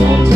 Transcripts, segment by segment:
songs.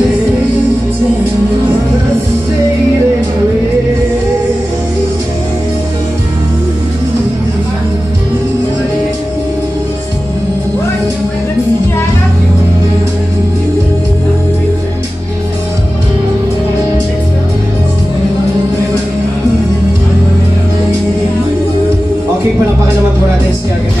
Okay, palakpakan naman po natin si Agatha.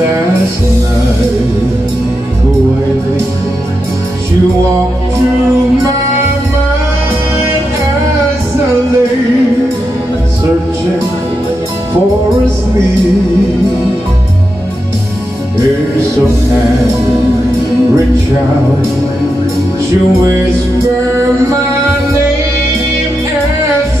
burn my name as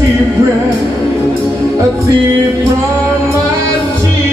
a thief from my cheek.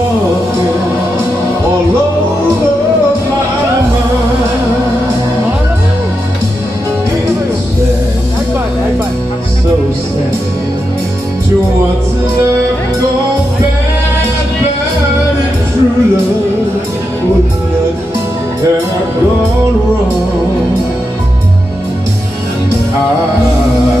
I'm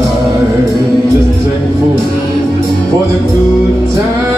just thankful for the good times.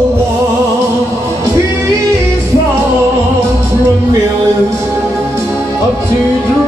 one peaceful from millions of teardrops.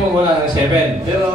sabihin mo muna ng 7. Pero...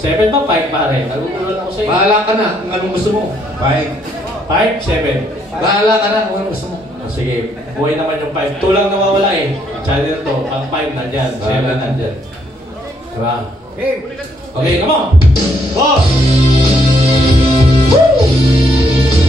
7 ba? 5 pare. Nagugulan ako sa'yo. Bahala ka na kung anong gusto mo. 5. 5? 7? Bahala ka na kung anong gusto mo. Oh, sige, buhay naman yung 5. 2 lang nawawala eh. Channel to. Ang 5 nandyan. 7 nandyan. Diba? Game! Okay, come on! Boss! Woo!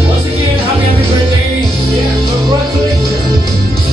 Once again, happy happy birthday! Yeah, congratulations!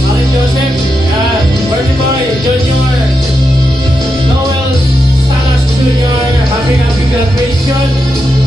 Alan Joseph, uh, Virgin Boy, Junior, graduation.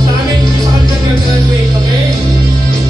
Sa amin, hindi pa kami nag-graduate, okay?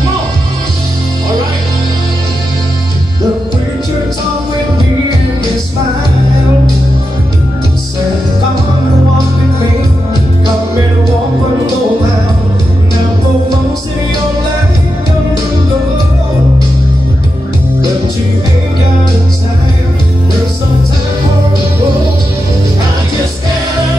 Come on! Alright! The picture of when we is mine